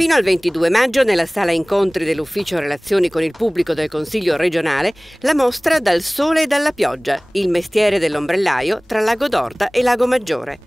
Fino al 22 maggio nella sala incontri dell'Ufficio Relazioni con il Pubblico del Consiglio regionale la mostra Dal sole e dalla pioggia, il mestiere dell'ombrellaio tra Lago d'Orta e Lago Maggiore.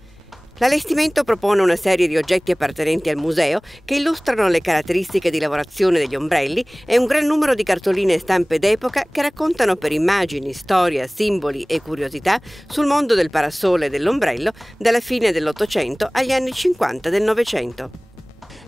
L'allestimento propone una serie di oggetti appartenenti al museo che illustrano le caratteristiche di lavorazione degli ombrelli e un gran numero di cartoline e stampe d'epoca che raccontano per immagini, storia, simboli e curiosità sul mondo del parasole e dell'ombrello dalla fine dell'Ottocento agli anni 50 del Novecento.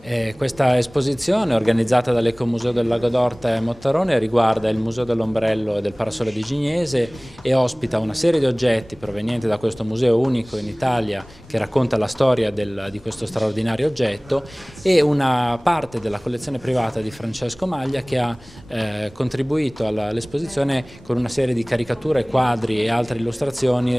Eh, questa esposizione organizzata dall'Ecomuseo del Lago d'Orta e Mottarone riguarda il Museo dell'Ombrello e del Parasole di Gignese e ospita una serie di oggetti provenienti da questo museo unico in Italia che racconta la storia del, di questo straordinario oggetto e una parte della collezione privata di Francesco Maglia che ha eh, contribuito all'esposizione con una serie di caricature, quadri e altre illustrazioni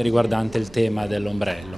riguardante il tema dell'ombrello.